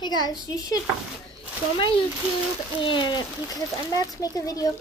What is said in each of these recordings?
Hey guys, you should go on my YouTube and because I'm about to make a video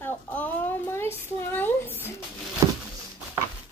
about all my slimes.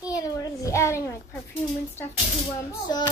And we're gonna be adding like perfume and stuff to them. So.